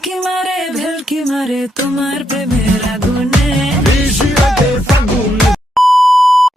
ঝলকি মারে ঝলকি মারে তোমার প্রেমের আগুনে।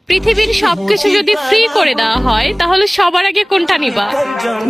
পৃথিবীর সবকিছু যদি ফ্রি করে দেওয়া হয় তাহলে সবার আগে কোনটা নিবা?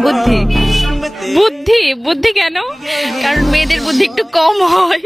বুদ্ধি। বুদ্ধি? বুদ্ধি কেন? কারণ মেয়েদের বুদ্ধি একটু কম হয়।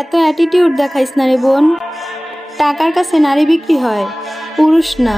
এত অ্যাটিটিউড দেখাইস না রে বোন। টাকার কাছে নারী বিক্রি হয় পুরুষ না।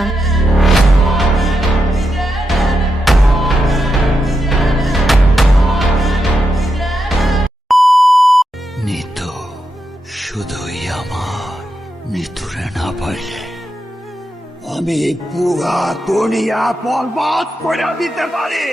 নিতু শুধুই আমার নিতুরে না পাইলে আমি পুরা দুনিয়া বরবাদ করে দিতে পারি।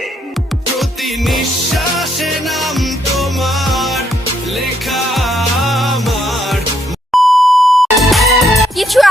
প্রতি নিঃশ্বাসে নাম তোমার লেখা।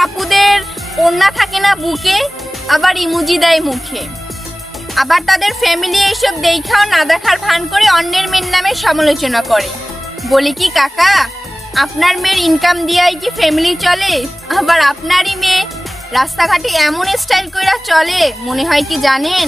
আপুদের ওড়না থাকে না বুকে, আবার ইমুজি দেয় মুখে। আবার তাদের ফ্যামিলি এইসব দেখাও না দেখার ভান করে অন্যের মেয়ের নামে সমালোচনা করে। বলি কি, কাকা, আপনার মেয়ের ইনকাম দিয়াই কি ফ্যামিলি চলে? আবার আপনারই মেয়ে রাস্তাঘাটে এমন স্টাইল কইরা চলে, মনে হয় কি জানেন?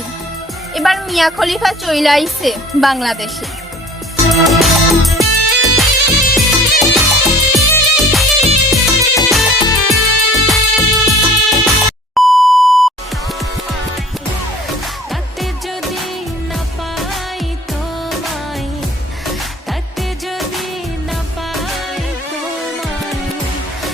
এবার মিয়া খলিফা চইলা আইছে বাংলাদেশে।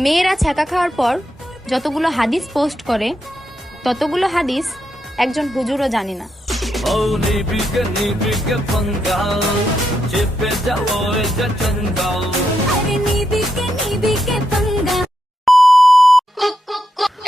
মেয়েরা ছ্যাঁকা খাওয়ার পর যতগুলো হাদিস পোস্ট করে ততগুলো হাদিস একজন হুজুরও জানে না।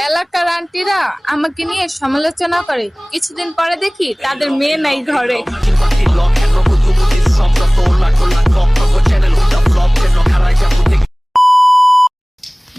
এলাকার আন্টিরা আমাকে নিয়ে সমালোচনা করে। কিছুদিন পরে দেখি তাদের মেয়ে নাই ঘরে।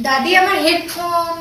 দাদি আমার হেডফোন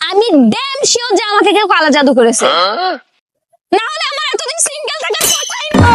আমি ড্যাম শিওর যে আমাকে কেউ কালা জাদু করেছে না হলে আমার এতদিন সিঙ্গেল থাকার কথাই না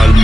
zile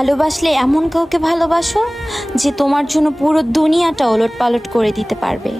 ভালোবাসলে এমন কাউকে ভালোবাসো যে তোমার জন্য পুরো দুনিয়াটা ওলট পালট করে দিতে পারবে।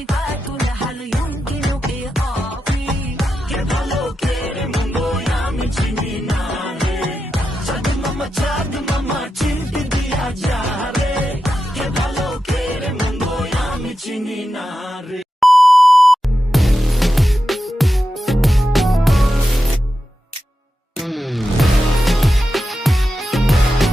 si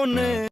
হেডফোনে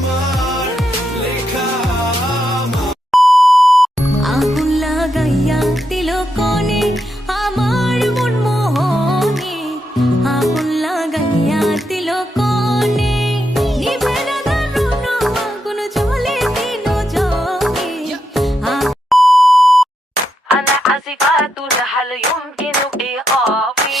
هل يمكن إيقافي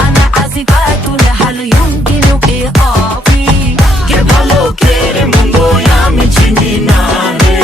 أنا عازفة هل يمكن إيقافي Que ভালো কেড়ে মন্দ আমি চিনি না রে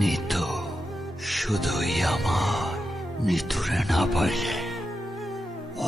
নিতু শুধুই আমার নিতুরে না পারলে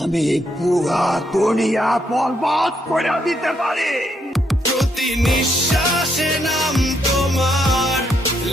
আমি পুরা দুনিয়া বরবাদ করে দিতে পারি প্রতি নিঃশ্বাসে নাম তোমার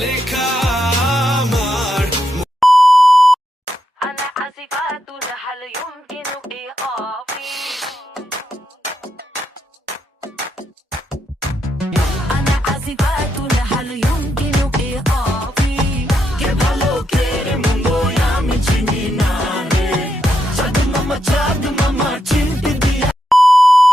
লেখা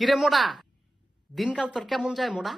কিরে মোড়া? দিনকাল তোর কেমন যায় মোড়া?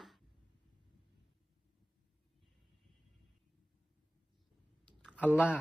আল্লাহ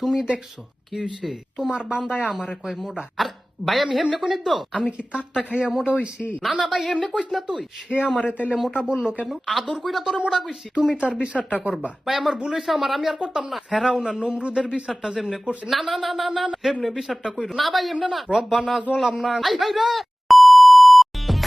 তুমি দেখছ কি হয়েছে তোমার বান্দায় আমারে কয় মোড়া। আর ভাই আমি হেমনে কোনে তো? আমি কি তারটা খাইয়া মোটা হইছি? না না ভাই এমনি কইস না তুই। সে আমারে তাইলে মোটা বলল কেন? আদর কইরা তোরে মোটা কইছি। তুমি তার বিচারটা করবা। ভাই আমার ভুল হয়েছে আমার আমি আর করতাম না। ফেরাও না নমরুদের বিচারটা যেমনে করছে। না না না না না হেমনে বিচারটা কইরো। না ভাই এমনে না। রব্বা না জলাম না। আই ভাই রে!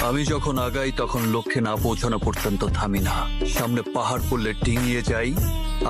আমি যখন আগাই তখন লক্ষ্যে না পৌঁছানো পর্যন্ত থামি না। সামনে পাহাড় পড়লে ডিঙিয়ে যাই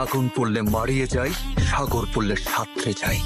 আগুন পড়লে মারিয়ে যাই সাগর পড়লে সাঁতরে যাই।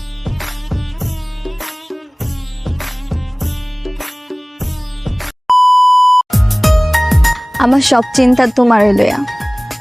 আমার সব চিন্তা তোমার লইয়া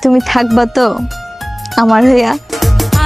তুমি থাকবা তো আমার হইয়া।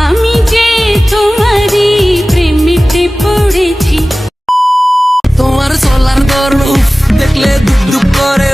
আমি যে তোমারই প্রেমেতে পড়েছি। তোমার সোলার গরম উফ দেখলে দুপ দুপ করে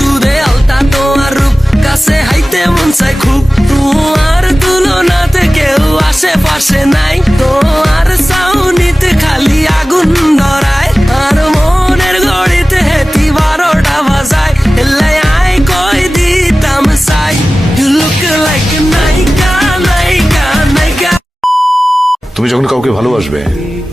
দূরে আলতা তোমার রূপ কাছে হাইতে মন চাই খুব। তোমার তুলনাতে কেউ আশেপাশে নাই। তোমার সাউনিতে খালি আগুন ধরায়। আর মনের ঘড়িতে হেতি বারোটা বাজায়। এলাই আই কই দিতাম সাই ইউ লুক লাইক নাইকা নাইকা নাইকা তুমি যখন কাউকে ভালোবাসবে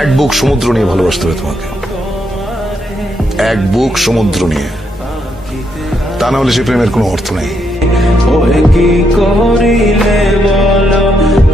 এক বুক সমুদ্র নিয়ে ভালোবাসতে হবে তোমাকে। এক বুক সমুদ্র নিয়ে। তা না হলে সে প্রেমের কোনো অর্থ নেই। ওই কি করিলে বলো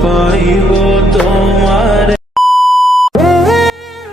পাইব তোমার।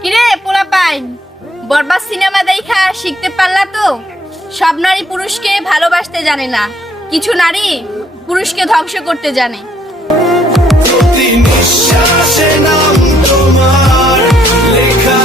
কিরে পোলা পাইন বরবাদ সিনেমা দেখা শিখতে পারলা তো? সব নারী পুরুষকে ভালোবাসতে জানে না। কিছু নারী পুরুষকে ধ্বংস করতে জানে। প্রতি নিঃশ্বাসে নাম তোমার লেখা।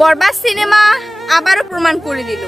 বরবাদ সিনেমা আবারও প্রমাণ করে দিল।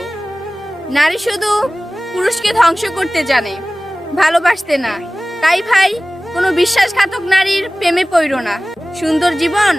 নারী শুধু পুরুষকে ধ্বংস করতে জানে, ভালোবাসতে না। তাই ভাই, কোনো বিশ্বাসঘাতক নারীর প্রেমে পড়ো না। সুন্দর জীবন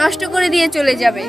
নষ্ট করে দিয়ে চলে যাবে।